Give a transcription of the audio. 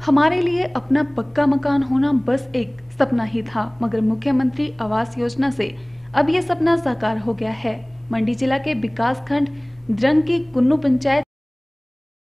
हमारे लिए अपना पक्का मकान होना बस एक सपना ही था, मगर मुख्यमंत्री आवास योजना से अब ये सपना साकार हो गया है। मंडी जिला के विकास खंड द्रंग की कुन्नू पंचायत